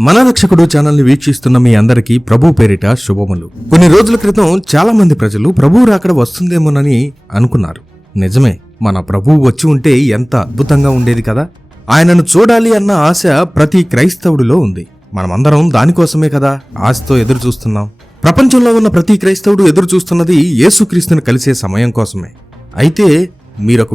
మన రక్షకుడు ఛానల్ని వీక్షిస్తున్న మీ అందరికీ ప్రభు పేరిట శుభములు. కొన్ని రోజుల క్రితం చాలా మంది ప్రజలు ప్రభువు రాకడ వస్తుందేమోనని అనుకున్నారు. నిజమే మన ప్రభువు వచ్చి ఉంటే ఎంత అద్భుతంగా ఉండేది కదా? ఆయనను చూడాలి అన్న ఆశ ప్రతి క్రైస్తవుడిలో ఉంది. మనమందరం దానికోసమే కదా ఆశతో ఎదురు చూస్తున్నాం ప్రపంచంలో ఉన్న ప్రతి క్రైస్తవుడు ఎదురు చూస్తున్నది యేసుక్రీస్తుని కలిసే సమయం కోసమే. అయితే మీరొక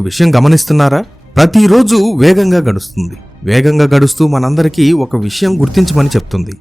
విషయం గమనిస్తున్నారా? ప్రతిరోజు వేగంగా గడుస్తుంది. వేగంగా గడుస్తూ మనందరికీ ఒక విషయం గుర్తించమని చెప్తుంది.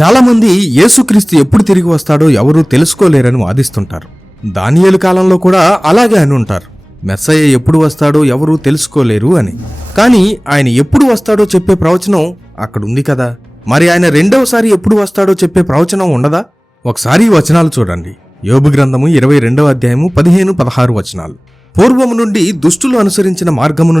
చాలామంది యేసుక్రీస్తు ఎప్పుడు తిరిగి వస్తాడో ఎవరూ తెలుసుకోలేరని వాదిస్తుంటారు. దానియేలు కాలంలో కూడా అలాగే అని ఉంటారు. మెస్సయ్య ఎప్పుడు వస్తాడో ఎవరూ తెలుసుకోలేరు అని. కానీ ఆయన ఎప్పుడు వస్తాడో చెప్పే ప్రవచనం అక్కడుంది కదా. మరి ఆయన రెండవసారి ఎప్పుడు వస్తాడో చెప్పే ప్రవచనం ఉండదా? ఒకసారి వచనాలు చూడండి. యోబు గ్రంథము ఇరవై రెండవ అధ్యాయము పదిహేను పదహారు వచనాలు. పూర్వము నుండి దుష్టులు అనుసరించిన మార్గమును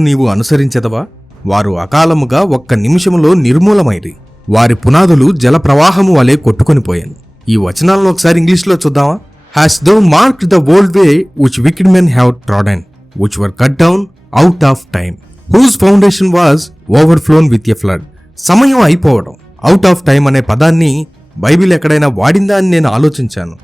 నీవు అనుసరించదవా? వారు అకాలముగా ఒక్క నిమిషములో నిర్మూలమైరి. వారి పునాదులు జల ప్రవాహము వలె కొట్టుకొని పోయాను ఈ వచనాలను ఒకసారి ఇంగ్లీష్లో చూద్దామా? Hast thou mark the world way which wicked men have trodden which were cut down out of time whose foundation was overflown with a flood సమయం అయిపోవడం అవుట్ ఆఫ్ టైం అనే పదాన్ని బైబిల్ ఎక్కడైనా వాడిందా అని నేను ఆలోచించాను.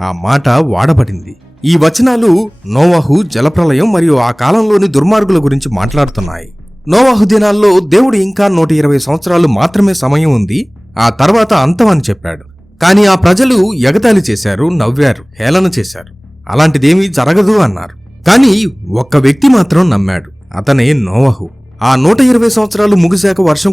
ఆ మాట వాడబడింది. ఈ వచనాలు నోవహు జలప్రలయం మరియు ఆ కాలంలోని దుర్మార్గుల గురించి మాట్లాడుతున్నాయి. నోవాహు దినాల్లో దేవుడు ఇంకా నూట ఇరవై సంవత్సరాలు మాత్రమే సమయం ఉంది. ఆ తర్వాత అంతం అని చెప్పాడు. కానీ ఆ ప్రజలు ఎగతాళి చేశారు నవ్వారు హేళన చేశారు. అలాంటిదేమీ జరగదు అన్నారు. కానీ ఒక్క వ్యక్తి మాత్రం నమ్మాడు. అతనే నోవహు. ఆ నూట ఇరవై సంవత్సరాలు ముగిశాక వర్షం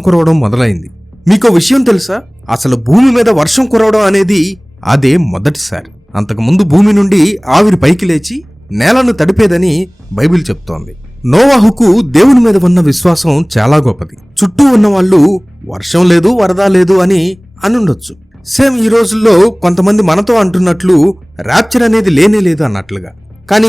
కురవడం మొదలైంది. మీకో విషయం తెలుసా? అసలు భూమి మీద వర్షం కురవడం అనేది అదే మొదటిసారి. అంతకుముందు భూమి నుండి ఆవిరి పైకి లేచి నేలను తడిపేదని బైబిల్ చెప్తోంది. నోవాహుకు దేవుని మీద ఉన్న విశ్వాసం చాలా గొప్పది. చుట్టూ ఉన్న వాళ్ళు వర్షం లేదు వరద లేదు అని అనుండొచ్చు. సేమ్ ఈ రోజుల్లో కొంతమంది మనతో అంటున్నట్లు ర్యాప్చర్ అనేది లేనే లేదు అన్నట్లుగా. కానీ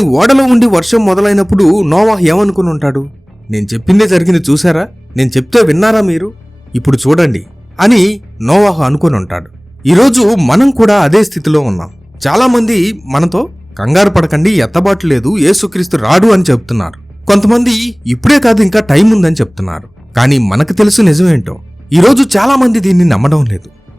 ఓడలో ఉండి వర్షం మొదలైనప్పుడు నోవాహ్ ఏమనుకుని ఉంటాడు? నేను చెప్పిందే జరిగింది చూసారా నేను చెప్తే విన్నారా మీరు? ఇప్పుడు చూడండి అని నోవాహ్ అనుకుని ఉంటాడు. ఈరోజు మనం కూడా అదే స్థితిలో ఉన్నాం. చాలామంది మనతో కంగారు పడకండి ఎత్తబాటు లేదు ఏసుక్రీస్తు రాడు అని చెప్తున్నారు కొంతమంది ఇప్పుడే కాదు ఇంకా టైం ఉందని చెప్తున్నారు. కానీ మనకు తెలుసు నిజమేంటో? ఈరోజు చాలా మంది దీన్ని నమ్మడం లేదు.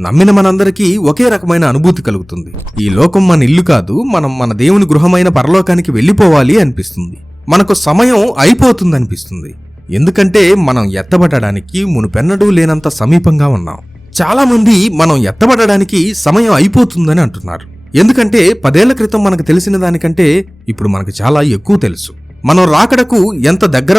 నమ్మిన మనందరికీ ఒకే రకమైన అనుభూతి కలుగుతుంది. ఈ లోకం మన ఇల్లు కాదు మనం మన దేవుని గృహమైన పరలోకానికి వెళ్ళిపోవాలి అనిపిస్తుంది. మనకు సమయం అయిపోతుంది అనిపిస్తుంది ఎందుకంటే మనం ఎత్తబడడానికి మునుపెన్నడూ లేనంత సమీపంగా ఉన్నాం. చాలా మంది మనం ఎత్తబడడానికి సమయం అయిపోతుందని అంటున్నారు. ఎందుకంటే పదేళ్ళ క్రితం మనకు తెలిసిన దానికంటే ఇప్పుడు మనకు చాలా ఎక్కువ తెలుసు. మనం రాకడకు ఎంత దగ్గర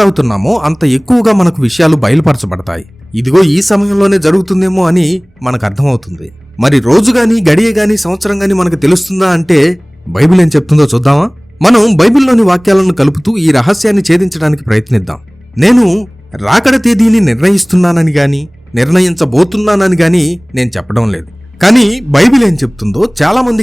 అవుతున్నామో అంత ఎక్కువగా మనకు విషయాలు బయలుపరచబడతాయి. ఇదిగో ఈ సమయంలోనే జరుగుతుందేమో అని మనకు అర్థమవుతుంది. మరి రోజు గాని గడియ గాని సంవత్సరం గాని మనకు తెలుస్తుందా అంటే బైబిల్ ఏం చెప్తుందో చూద్దామా? మనం బైబిల్లోని వాక్యాలను కలుపుతూ ఈ రహస్యాన్ని ఛేదించడానికి ప్రయత్నిద్దాం. నేను రాకడ తేదీని నిర్ణయిస్తున్నానని గాని నిర్ణయించబోతున్నానని గాని నేను చెప్పడం లేదు. కానీ బైబిల్ ఏం చెప్తుందో చాలా మంది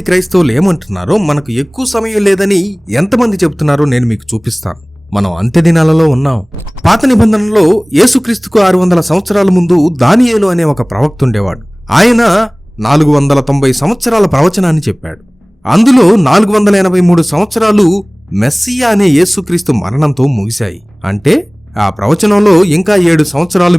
క్రైస్తవులు ఏమంటున్నారో మనకు ఎక్కువ సమయం లేదని ఎంతమంది చెప్తున్నారో నేను మీకు చూపిస్తాను. మనం అంత్య దినాలలో ఉన్నాం. పాత నిబంధనలో యేసుక్రీస్తుకు ఆరు వందల సంవత్సరాల ముందు దానియేలు అనే ఒక ప్రవక్త ఉండేవాడు. ఆయన నాలుగు వందల తొంభై సంవత్సరాల ప్రవచనాన్ని చెప్పాడు. అందులో నాలుగు వందల ఎనభై మూడు సంవత్సరాలు మెస్సియా అనే యేసుక్రీస్తు మరణంతో ముగిశాయి. అంటే ఆ ప్రవచనంలో ఇంకా ఏడు సంవత్సరాలు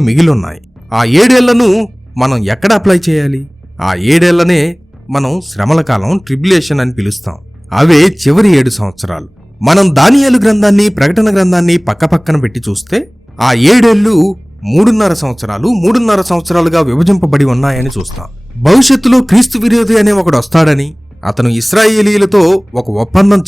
మిగిలున్నాయి ఆ ఏడేళ్ళను మనం ఎక్కడ అప్లై చేయాలి? ఆ ఏడేళ్ళనే మనం శ్రమల కాలం ట్రిబులేషన్ అని పిలుస్తాం. అవే చివరి ఏడు సంవత్సరాలు. మనం దానియాలు గ్రంథాన్ని ప్రకటన గ్రంథాన్ని పక్కపక్కన పెట్టి చూస్తే ఆ ఏడేళ్ళు మూడున్నర సంవత్సరాలు మూడున్నర సంవత్సరాలుగా విభజింపబడి ఉన్నాయని చూస్తాం. భవిష్యత్తులో క్రీస్తు విరోధి అనే ఒకడు వస్తాడని అతను ఇస్రాయేలీలతో ఒక ఒప్పందం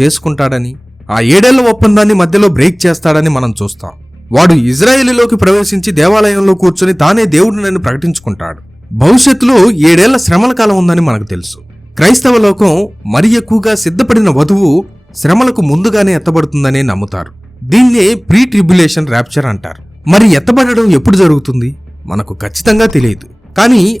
చేసుకుంటాడని ఆ ఏడేళ్ళ ఒప్పందాన్ని మధ్యలో బ్రేక్ చేస్తాడని మనం చూస్తాం. వాడు ఇజ్రాయేలీలోకి ప్రవేశించి దేవాలయంలో కూర్చొని తానే దేవుడినని ప్రకటించుకుంటాడు. భవిష్యత్తులో ఏడేళ్ళ శ్రమల కాలం ఉందని మనకు తెలుసు. క్రైస్తవ లోకం మరి ఎక్కువగా సిద్ధపడిన వధువు శ్రమలకు ముందుగానే ఎత్తబడుతుందనే నమ్ముతారు. దీన్నే ప్రీ ట్రిబ్యులేషన్ ర్యాప్చర్ అంటారు. మరి ఎత్తబడడం ఎప్పుడు జరుగుతుంది? మనకు ఖచ్చితంగా తెలియదు. కానీ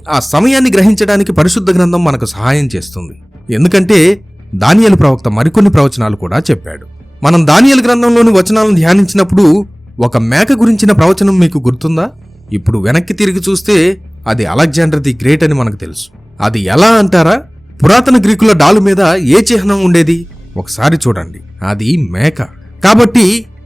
ఆ సమయాన్ని గ్రహించడానికి పరిశుద్ధ గ్రంథం మనకు సహాయం చేస్తుంది. ఎందుకంటే దానియలు ప్రవక్త మరికొన్ని ప్రవచనాలు కూడా చెప్పాడు. మనం దానియలు గ్రంథంలోని వచనాలను ధ్యానించినప్పుడు ఒక మేక గురించిన ప్రవచనం మీకు గుర్తుందా? ఇప్పుడు వెనక్కి తిరిగి చూస్తే అది అలెగ్జాండర్ ది గ్రేట్ అని మనకు తెలుసు. అది ఎలా అంటారా? పురాతన గ్రీకుల డాలు మీద ఏ చిహ్నం ఉండేది? ఒకసారి చూడండి. అది మేక. కాబట్టి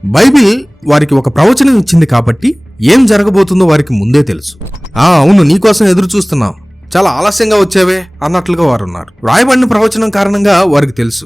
బైబిల్ వారికి ఒక ప్రవచనం ఇచ్చింది కాబట్టి ఏం జరగబోతుందో వారికి ముందే తెలుసు. ఆ అవును నీకోసం ఎదురు చూస్తున్నాం. చాలా ఆలస్యంగా వచ్చేవే అన్నట్లుగా వారు ఉన్నారు రాయబడిన ప్రవచనం కారణంగా వారికి తెలుసు.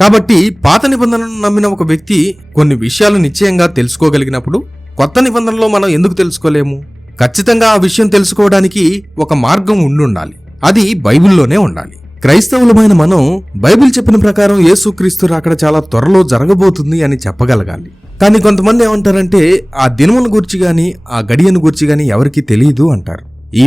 కాబట్టి పాత నిబంధనను నమ్మిన ఒక వ్యక్తి కొన్ని విషయాలు నిశ్చయంగా తెలుసుకోగలిగినప్పుడు కొత్త నిబంధనలో మనం ఎందుకు తెలుసుకోలేము? ఖచ్చితంగా ఆ విషయం తెలుసుకోవడానికి ఒక మార్గం ఉండి ఉండాలి అది బైబిల్లోనే ఉండాలి. క్రైస్తవులమైన మనం బైబిల్ చెప్పిన ప్రకారం యేసుక్రీస్తు రాకడ చాలా త్వరలో జరగబోతుంది అని చెప్పగలగాలి. కానీ కొంతమంది ఏమంటారంటే ఆ దినమును గురించి గాని ఆ గడియను గురించి గాని ఎవరికీ తెలియదు అంటారు. ఈ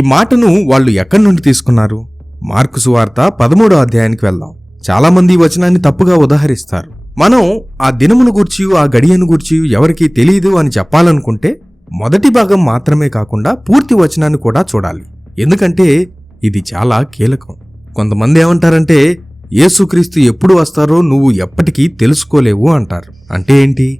మాటను వాళ్ళు ఎక్కడి నుండి తీసుకున్నారు? మార్కు సువార్త పదమూడో అధ్యాయానికి వెళ్దాం. చాలామంది ఈ వచనాన్ని తప్పుగా ఉదాహరిస్తారు. మనం ఆ దినమును గూర్చి ఆ గడియను గూర్చి ఎవరికీ తెలియదు అని చెప్పాలనుకుంటే మొదటి భాగం మాత్రమే కాకుండా పూర్తి వచనాన్ని కూడా చూడాలి. ఎందుకంటే ఇది చాలా కీలకం. కొంతమంది ఏమంటారంటే యేసుక్రీస్తు ఎప్పుడు వస్తారో నువ్వు ఎప్పటికీ తెలుసుకోలేవు అంటారు. అంటే ఏంటి?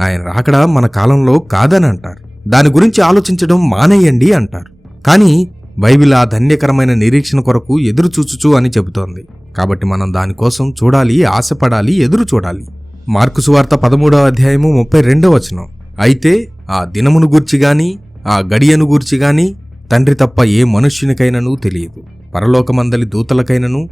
ఆయన రాకడ మన కాలంలో కాదని అంటారు. దాని గురించి ఆలోచించడం మానేయండి అంటారు. కానీ బైబిల్ ఆ ధన్యకరమైన నిరీక్షణ కొరకు ఎదురు చూచుచు అని చెబుతోంది. కాబట్టి మనం దానికోసం చూడాలి ఆశపడాలి ఎదురు చూడాలి. మార్కు సువార్త పదమూడవ అధ్యాయము ముప్పై రెండవ వచనం. అయితే ఆ దినమును గూర్చి గాని ఆ గడియను గూర్చి గాని తండ్రి తప్ప ఏ మనుష్యునికైనను తెలియదు. పరలోకమందలి దూతలకైనను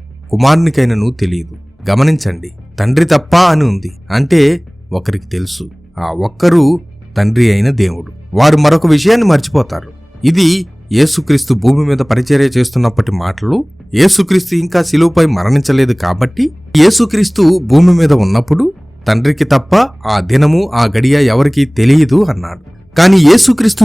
కుమారునికైనను తెలియదు. గమనించండి తండ్రి తప్ప అని ఉంది. అంటే ఒకరికి తెలుసు ఆ ఒక్కరు తండ్రి అయిన దేవుడు. వారు మరొక విషయాన్ని మర్చిపోతారు. ఇది యేసుక్రీస్తు భూమి మీద పరిచర్య చేస్తున్నప్పటి మాటలు. యేసుక్రీస్తు ఇంకా శిలువపై మరణించలేదు కాబట్టి యేసుక్రీస్తు భూమి మీద ఉన్నప్పుడు తండ్రికి తప్ప ఆ దినము ఆ గడియ ఎవరికీ తెలియదు అన్నాడు. కాని యేసుక్రీస్తు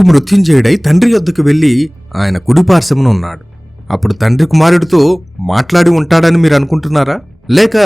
మృత్యుంజయుడై తండ్రి యొద్దకు వెళ్ళి ఆయన కుడిపార్శ్వమున ఉన్నాడు. అప్పుడు తండ్రి కుమారుడితో మాట్లాడి ఉంటాడని మీరు అనుకుంటున్నారా? లేక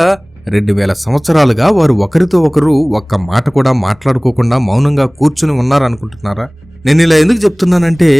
రెండు వేల సంవత్సరాలుగా వారు ఒకరితో ఒకరు ఒక్క మాట కూడా మాట్లాడుకోకుండా మౌనంగా కూర్చుని ఉన్నారనుకుంటున్నారా నేను ఇలా ఎందుకు చెప్తున్నానంటే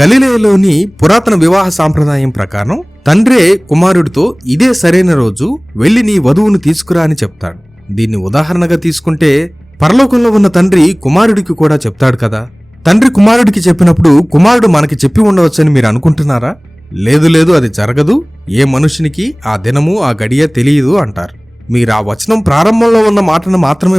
గలిలేలోని పురాతన వివాహ సాంప్రదాయం ప్రకారం తండ్రే కుమారుడితో ఇదే సరైన రోజు వెళ్ళి నీ వధువును తీసుకురా అని చెప్తాడు. దీన్ని ఉదాహరణగా తీసుకుంటే పరలోకంలో ఉన్న తండ్రి కుమారుడికి కూడా చెప్తాడు కదా. తండ్రి కుమారుడికి చెప్పినప్పుడు కుమారుడు మనకి చెప్పి ఉండవచ్చని మీరు అనుకుంటున్నారా? లేదు లేదు అది జరగదు. ఏ మనుషునికి ఆ దినము ఆ గడియ తెలియదు అంటారు. మీరు ఆ వచనం ప్రారంభంలో ఉన్న మాటను మాత్రమే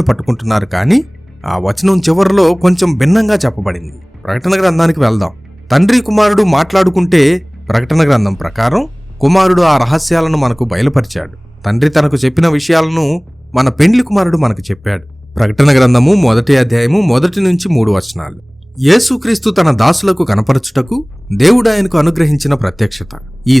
పట్టుకుంటున్నారు కానీ ఆ వచనం చివరిలో కొంచెం భిన్నంగా చెప్పబడింది. ప్రకటన గ్రంథానికి వెళ్దాం. తండ్రి కుమారుడు మాట్లాడుకుంటే ప్రకటన గ్రంథం ప్రకారం కుమారుడు ఆ రహస్యాలను మనకు బయలుపరిచాడు. తండ్రి తనకు చెప్పిన విషయాలను మన పెండ్లి కుమారుడు మనకు చెప్పాడు. ప్రకటన గ్రంథము మొదటి అధ్యాయము మొదటి నుంచి మూడు వచనాలు. యేసుక్రీస్తు తన దాసులకు కనపరచుటకు దేవుడాయనకు అనుగ్రహించిన ప్రత్యక్షత. ఈ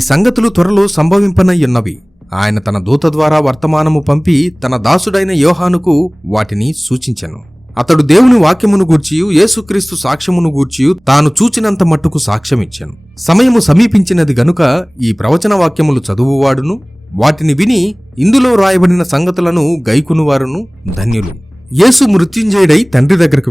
సంగతులు త్వరలో సంభవింపనయ్యున్నవి. ఆయన తన దూత ద్వారా వర్తమానము పంపి తన దాసుడైన యోహానుకు వాటిని సూచించెను. అతడు దేవుని వాక్యమును గూర్చియు యేసుక్రీస్తు సాక్ష్యమును గూర్చియు తాను చూచినంత మట్టుకు సాక్ష్యమిచ్చాను. సమయము సమీపించినది గనుక ఈ ప్రవచన వాక్యములు చదువువాడును వాటిని విని ఇందులో రాయబడిన సంగతులను గైకునువారును ధన్యులు. యేసు మృత్యుంజయుడై తండ్రి దగ్గరకు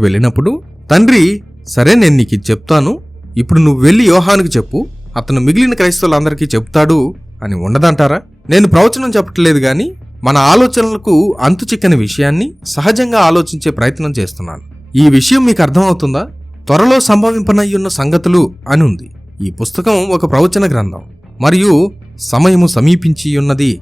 వెళ్ళినప్పుడు తండ్రి సరే నేను నీకు చెప్తాను. ఇప్పుడు నువ్వు వెళ్ళి యోహానికి చెప్పు. అతను మిగిలిన క్రైస్తవులందరికీ చెప్తాడు అని ఉండదంటారా నేను ప్రవచనం చెప్పట్లేదు గాని మన ఆలోచనలకు అంతు చిక్కని విషయాన్ని సహజంగా ఆలోచించే ప్రయత్నం చేస్తున్నాను. ఈ విషయం మీకు అర్థమవుతుందా? త్వరలో సంభవింపనయ్యున్న సంగతులు అని ఉంది ఈ పుస్తకం ఒక ప్రవచన గ్రంథం. మరియు సమయము సమీపించి ఉన్నది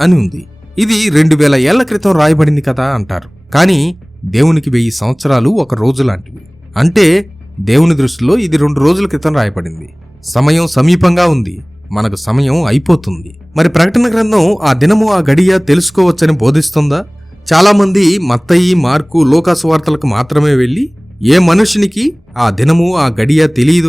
అని ఉంది. ఇది రెండు వేల ఏళ్ళ క్రితం రాయబడింది కదా అంటారు. కానీ దేవునికి వెయ్యి సంవత్సరాలు ఒక రోజు లాంటివి. అంటే దేవుని దృష్టిలో ఇది రెండు రోజుల క్రితం రాయబడింది. సమయం సమీపంగా ఉంది. మనకు సమయం అయిపోతుంది. మరి ప్రకటన గ్రంథం ఆ దినము ఆ గడియ తెలుసుకోవచ్చని బోధిస్తుందా? చాలామంది మత్తయి మార్కు లోకాసువార్తలకు మాత్రమే వెళ్ళి ఏ మనుషునికి ఆ దినము ఆ గడియ తెలియదు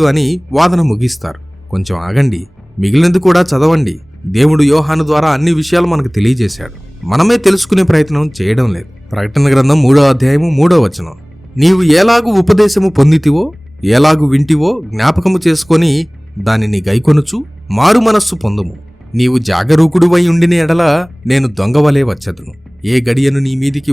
అని వాదన ముగిస్తారు. కొంచెం ఆగండి. మిగిలినది కూడా చదవండి. దేవుడు యోహాను ద్వారా అన్ని విషయాలు మనకు తెలియజేశాడు. మనమే తెలుసుకునే ప్రయత్నం చేయడం లేదు. ప్రకటన గ్రంథం మూడో అధ్యాయము మూడో వచనం. నీవు ఎలాగు ఉపదేశము పొందితివో ఎలాగు వింటివో జ్ఞాపకము చేసుకొని దానిని గైకొనుచు మారు మనస్సు పొందుము. నీవు జాగరూకుడువై ఉండిన ఎడల నేను దొంగవలే వచ్చేదను. ఏ గడియను నీ మీదికి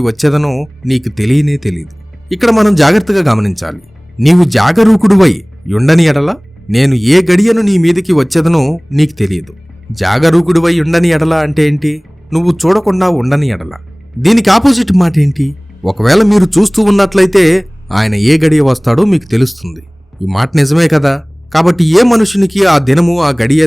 వచ్చేదనో నీకు తెలియనే తెలియదు ఇక్కడ మనం జాగ్రత్తగా గమనించాలి. నీవు జాగరూకుడువై ఉండని ఎడల నేను ఏ గడియను నీ మీదికి వచ్చేదనో నీకు తెలియదు. జాగరూకుడివై ఉండని ఎడల అంటే ఏంటి? నువ్వు చూడకుండా ఉండని ఎడల. దీనికి ఆపోజిట్ మాట ఏంటి? ఒకవేళ మీరు చూస్తూ ఉన్నట్లయితే ఆయన ఏ గడియ వస్తాడో మీకు తెలుస్తుంది. ఈ మాట నిజమే కదా? కాబట్టి ఏ మనుషునికి ఆ దినము ఆ గడియ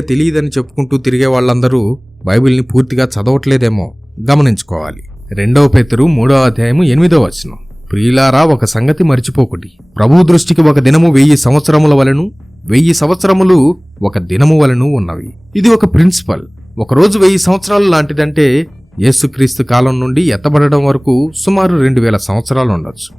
తెలియదని చెప్పుకుంటూ తిరిగే వాళ్ళందరూ బైబిల్ని పూర్తిగా చదవట్లేదేమో గమనించుకోవాలి. రెండవ పేతురు మూడవ అధ్యాయము ఎనిమిదవ వచనం. ప్రియులారా ఒక సంగతి మర్చిపోకుడి. ప్రభు దృష్టికి ఒక దినము వెయ్యి సంవత్సరముల వలెను వెయ్యి సంవత్సరములు ఒక దినము వలను ఉన్నవి. ఇది ఒక ప్రిన్సిపల్. ఒకరోజు వెయ్యి సంవత్సరాలు లాంటిదంటే యేసుక్రీస్తు కాలం నుండి ఎత్తబడడం వరకు సుమారు రెండు వేల సంవత్సరాలు ఉండొచ్చు.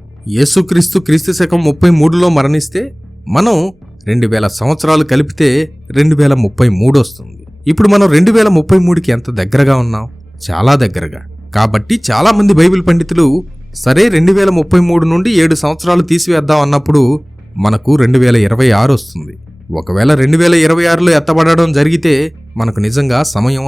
యేసుక్రీస్తు క్రీస్తు శకం ముప్పై మూడులో మరణిస్తే మనం రెండు వేల సంవత్సరాలు కలిపితే రెండు వేల ముప్పై మూడు వస్తుంది. ఇప్పుడు మనం రెండు వేల ముప్పై మూడుకి ఎంత దగ్గరగా ఉన్నాం? చాలా దగ్గరగా. కాబట్టి చాలామంది బైబిల్ పండితులు సరే రెండు వేల ముప్పై మూడు నుండి ఏడు సంవత్సరాలు తీసివేద్దాం అన్నప్పుడు మనకు రెండు వేల ఇరవై ఆరు వస్తుంది. ఒకవేళ రెండు వేల ఇరవై ఆరులో ఎత్తబడడం జరిగితే మనకు నిజంగా సమయం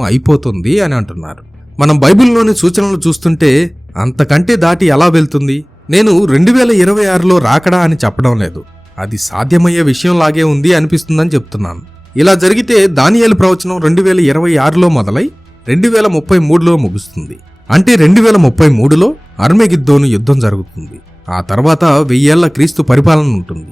అయిపోతుంది అని అంటున్నారు. మనం బైబిల్లోని సూచనలు చూస్తుంటే అంతకంటే దాటి ఎలా వెళ్తుంది? నేను రెండు వేల ఇరవై ఆరులో రాకడా అని చెప్పడం లేదు. అది సాధ్యమయ్యే విషయంలాగే ఉంది అనిపిస్తుందని చెప్తున్నాను. ఇలా జరిగితే దానియేలు ప్రవచనం రెండు వేల ఇరవై ఆరులో మొదలై రెండు వేల ముప్పై మూడులో ముగుస్తుంది. అంటే రెండు వేల ముప్పై మూడులో అర్మెగిద్దోను యుద్ధం జరుగుతుంది. ఆ తర్వాత వెయ్యేళ్ళ క్రీస్తు పరిపాలన ఉంటుంది.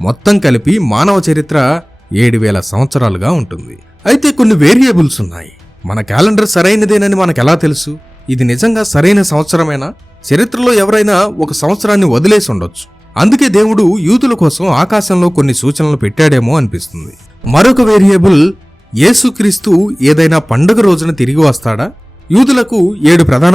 మొత్తం కలిపి మానవ చరిత్ర ఏడు వేల సంవత్సరాలుగా ఉంటుంది. అయితే కొన్ని వేరియబుల్స్ ఉన్నాయి. మన క్యాలెండర్ సరైనదేనని మనకెలా తెలుసు? ఇది నిజంగా సరైన సంవత్సరమేనా? చరిత్రలో ఎవరైనా ఒక సంవత్సరాన్ని వదిలేసి ఉండొచ్చు. అందుకే దేవుడు యూతుల కోసం ఆకాశంలో కొన్ని సూచనలు పెట్టాడేమో అనిపిస్తుంది. మరొక వేరియబుల్ యేసుక్రీస్తు ఏదైనా పండుగ రోజున తిరిగి వస్తాడా? యూదులకు ఏడు ప్రధాన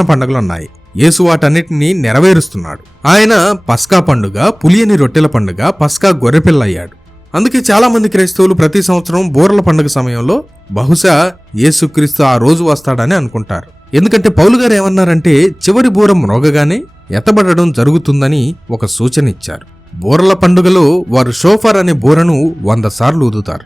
పండుగలున్నాయి. యేసు వాటన్నిటినీ నెరవేరుస్తున్నాడు. ఆయన పస్కా పండుగ పులియని రొట్టెల పండుగ పస్కా గొర్రెపిల్ల అయ్యాడు అందుకే చాలా మంది క్రైస్తవులు ప్రతి సంవత్సరం బోర్ల పండుగ సమయంలో బహుశా యేసుక్రీస్తు ఆ రోజు వస్తాడని అనుకుంటారు. ఎందుకంటే పౌలు గారు ఏమన్నారంటే చివరి బూర మ్రోగగానే ఎత్తబడడం జరుగుతుందని ఒక సూచన ఇచ్చారు. బూరల పండుగలో వారు షోఫర్ అనే బూరను వంద సార్లు ఊదుతారు.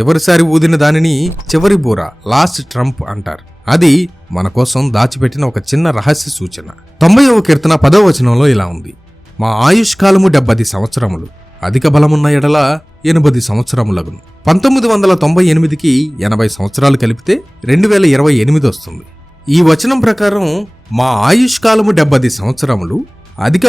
చివరిసారి ఊదిన దానిని చివరి బూర లాస్ట్ ట్రంప్ అంటారు. అది మన కోసం దాచిపెట్టిన ఒక చిన్న రహస్య సూచన. తొంభైవ కీర్తన పదవ వచనంలో ఇలా ఉంది. మా ఆయుష్కాలము డెబ్బది సంవత్సరములు. అధిక బలమున్న ఎడల ఎనిమిది సంవత్సరములగును. పంతొమ్మిది వందల తొంభై ఎనిమిదికి ఎనభై సంవత్సరాలు కలిపితే రెండు వేల ఇరవై ఎనిమిది వస్తుంది. ఈ వచనం ప్రకారం మా ఆయుష్కాలము డెబ్బది సంవత్సరములు అధిక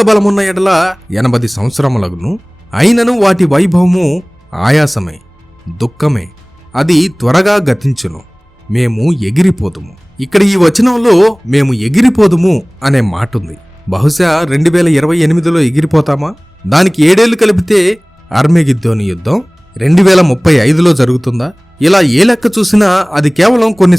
బలమున్న ఎడల ఎనభది సంవత్సరములగును. అయినను వాటి వైభవము ఆయాసమే దుఃఖమే. అది త్వరగా గతించును. మేము ఎగిరిపోదుము. ఇక్కడ ఈ వచనంలో మేము ఎగిరిపోదుము అనే మాట ఉంది బహుశా రెండు వేల ఇరవై ఎనిమిదిలో ఎగిరిపోతామా? దానికి ఏడేళ్ళు కలిపితే అర్మెగిద్దోని యుద్ధం రెండు వేల ముప్పై ఐదులో జరుగుతుందా? ఇలా ఏ లెక్క చూసినా అది కేవలం కొన్ని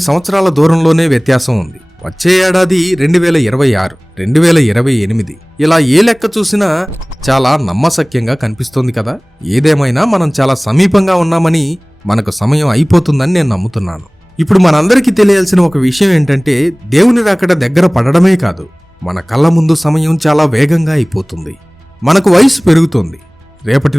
సంవత్సరాల దూరంలోనే వ్యత్యాసం ఉంది. వచ్చే ఏడాది రెండు వేల ఇరవై ఆరు రెండు వేల ఇరవై ఎనిమిది. ఇలా ఏ లెక్క చూసినా చాలా నమ్మసక్యంగా కనిపిస్తోంది కదా? ఏదేమైనా మనం చాలా సమీపంగా ఉన్నామని మనకు సమయం అయిపోతుందని నేను నమ్ముతున్నాను. ఇప్పుడు మనందరికీ తెలియాల్సిన ఒక విషయం ఏంటంటే దేవుని రాకడ దగ్గర పడడమే కాదు. మన కళ్ళ ముందు సమయం చాలా వేగంగా అయిపోతుంది. మనకు వయసు పెరుగుతుంది. రేపటి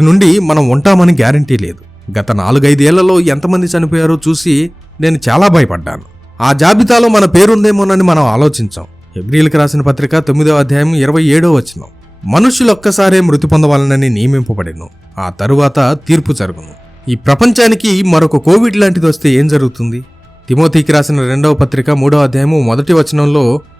నుండి మనం ఉంటామని గ్యారంటీ లేదు. గత నాలుగైదేళ్ళలో ఎంతమంది చనిపోయారో చూసి నేను చాలా భయపడ్డాను. ఆ జాబితాలో మన పేరుందేమోనని మనం ఆలోచించాం. హెబ్రిల్కి రాసిన పత్రిక తొమ్మిదవ అధ్యాయం ఇరవై ఏడో వచనం. మనుషులు ఒక్కసారే మృతి పొందవాలనని నియమింపబడిను. ఆ తరువాత తీర్పు జరుగును. ఈ ప్రపంచానికి మరొక కోవిడ్ లాంటిది వస్తే ఏం జరుగుతుంది? తిమోతికి రాసిన రెండవ పత్రిక మూడవ అధ్యాయము మొదటి వచనంలో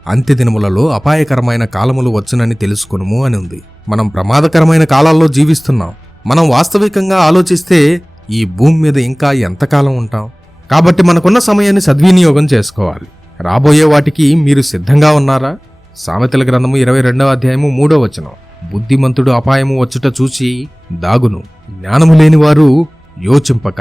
అంత్యదినములలో అపాయకరమైన కాలములు వచ్చునని తెలుసుకునుము అని ఉంది. మనం ప్రమాదకరమైన కాలాల్లో జీవిస్తున్నాం. మనం వాస్తవికంగా ఆలోచిస్తే ఈ భూమి మీద ఇంకా ఎంతకాలం ఉంటాం? కాబట్టి మనకున్న సమయాన్ని సద్వినియోగం చేసుకోవాలి. రాబోయే వాటికి మీరు సిద్ధంగా ఉన్నారా? సామెతల గ్రంథము ఇరవై రెండవ అధ్యాయము మూడో వచనం. బుద్ధిమంతుడు అపాయము వచ్చుట చూచి దాగును. జ్ఞానము లేని వారు యోచింపక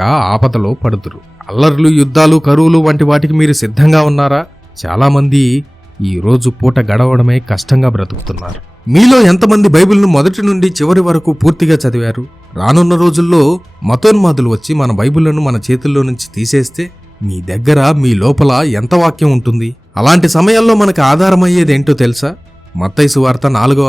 ఆపదలో పడుతురు అల్లర్లు యుద్ధాలు కరువులు వంటి వాటికి మీరు సిద్ధంగా ఉన్నారా? చాలామంది ఈ రోజు పూట గడవడమే కష్టంగా బ్రతుకుతున్నారు. మీలో ఎంతమంది బైబిల్ను మొదటి నుండి చివరి వరకు పూర్తిగా చదివారు? రానున్న రోజుల్లో మతోన్మాదులు వచ్చి మన బైబిళ్ళను మన చేతుల్లో నుంచి తీసేస్తే మీ దగ్గర మీ లోపల ఎంత వాక్యం ఉంటుంది? అలాంటి సమయాల్లో మనకు ఆధారమయ్యేదేంటో తెలుసా? మత్తైసు వార్త నాలుగో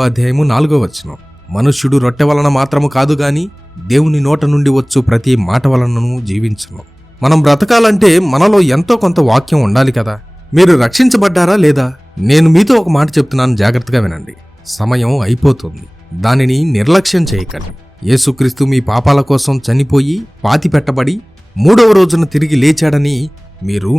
అధ్యాయము నాలుగో వచనం. మనుష్యుడు రొట్టె వలన మాత్రము కాదు గాని దేవుని నోట నుండి వచ్చు ప్రతి మాట వలనను జీవించును. మనం బ్రతకాలంటే మనలో ఎంతో కొంత వాక్యం ఉండాలి కదా. మీరు రక్షించబడ్డారా లేదా? నేను మీతో ఒక మాట చెప్తున్నాను జాగ్రత్తగా వినండి. సమయం అయిపోతుంది. దానిని నిర్లక్ష్యం చేయకండి. యేసుక్రీస్తు మీ పాపాల కోసం చనిపోయి పాతి పెట్టబడి మూడవ రోజున తిరిగి లేచాడని మీరు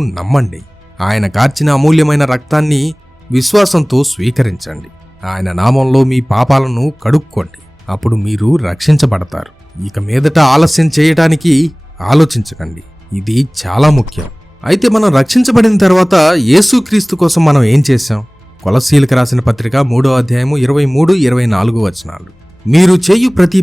నమ్మండి. ఆయన కార్చిన అమూల్యమైన రక్తాన్ని విశ్వాసంతో స్వీకరించండి. ఆయన నామంలో మీ పాపాలను కడుక్కోండి. అప్పుడు మీరు రక్షించబడతారు. ఇక మీదట ఆలస్యం చేయటానికి ఆలోచించకండి. ఇది చాలా ముఖ్యం. అయితే మనం రక్షించబడిన తర్వాత యేసుక్రీస్తు కోసం మనం ఏం చేశాం? కొలసీలకు రాసిన పత్రిక మూడో అధ్యాయము ఇరవై మూడు ఇరవై నాలుగు వచనాలు. మీరు చేయు ప్రతి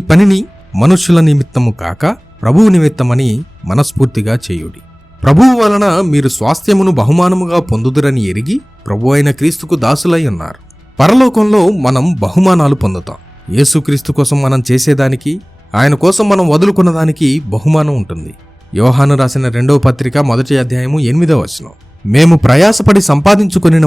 పనిని మనుషుల నిమిత్తము కాక ప్రభువు నిమిత్తమని మనస్ఫూర్తిగా చేయుడి. ప్రభువు వలన మీరు స్వాస్థ్యమును బహుమానముగా పొందుదురని ఎరిగి ప్రభు అయిన క్రీస్తుకు దాసులై ఉన్నారు. పరలోకంలో మనం బహుమానాలు పొందుతాం. యేసుక్రీస్తు కోసం మనం చేసేదానికి ఆయన కోసం మనం వదులుకున్న దానికి బహుమానం ఉంటుంది. యోహాను రాసిన రెండవ పత్రిక మొదటి అధ్యాయము ఎనిమిదవ వచనం. మేము ప్రయాసపడి సంపాదించుకొనిన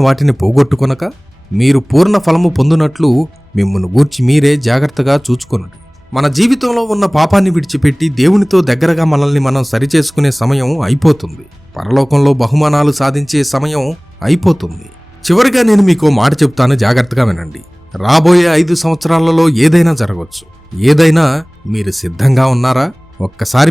వాటిని పోగొట్టుకొనక మీరు పూర్ణ ఫలము పొందునట్లు మిమ్మల్ని గూర్చి మీరే జాగ్రత్తగా చూచుకొనండి. మన జీవితంలో ఉన్న పాపాన్ని విడిచిపెట్టి దేవునితో దగ్గరగా మనల్ని మనం సరిచేసుకునే సమయం అయిపోతుంది. పరలోకంలో బహుమానాలు సాధించే సమయం అయిపోతుంది. చివరిగా నేను మీకు మాట చెప్తాను జాగ్రత్తగా వినండి. రాబోయే ఐదు సంవత్సరాలలో ఏదైనా జరగవచ్చు. ఏదైనా మీరు సిద్ధంగా ఉన్నారా? ఒక్కసారి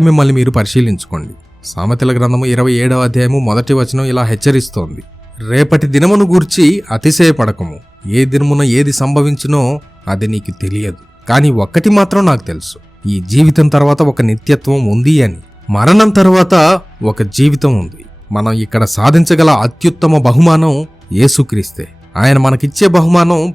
మిమ్మల్ని మీరు పరిశీలించుకోండి. సామెతల గ్రంథము ఇరవై ఏడవ అధ్యాయము మొదటి వచనం ఇలా హెచ్చరిస్తోంది. రేపటి దినమును గూర్చి అతిశయపడకము. ఏ దినమున ఏది సంభవించినో అది నీకు తెలియదు. కానీ ఒక్కటి మాత్రం నాకు తెలుసు. ఈ జీవితం తర్వాత ఒక నిత్యత్వం ఉంది అని. మరణం తర్వాత ఒక జీవితం ఉంది. మనం ఇక్కడ సాధించగల అత్యుత్తమ బహుమానం యేసుక్రీస్తే. ఆయన మనకిచ్చే బహుమానం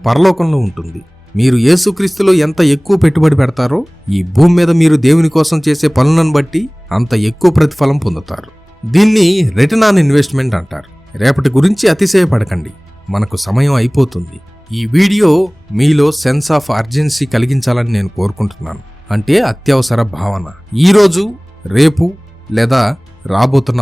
పరలోకంలో ఉంటుంది. మీరు యేసుక్రీస్తులో ఎంత ఎక్కువ పెట్టుబడి పెడతారో ఈ భూమి మీద మీరు దేవుని కోసం చేసే పనులను బట్టి అంత ఎక్కువ ప్రతిఫలం పొందుతారు. దీన్ని రిటర్న్ ఆన్ ఇన్వెస్ట్మెంట్ అంటారు. రేపటి గురించి అతిశయపడకండి. మనకు సమయం అయిపోతుంది. ఈ వీడియో మీలో సెన్స్ ఆఫ్ అర్జెన్సీ కలిగించాలని నేను కోరుకుంటున్నాను. అంటే అత్యవసర భావన. ఈరోజు రేపు లేదా రాబోతున్న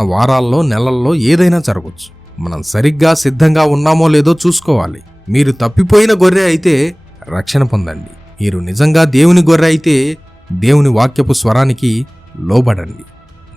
వారాల్లో నెలల్లో ఏదైనా జరగవచ్చు మనం సరిగ్గా సిద్ధంగా ఉన్నామో లేదో చూసుకోవాలి. మీరు తప్పిపోయిన గొర్రె అయితే రక్షణ పొందండి. మీరు నిజంగా దేవుని గొర్రె అయితే దేవుని వాక్యపు స్వరానికి లోబడండి.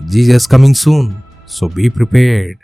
Jesus coming soon so be prepared.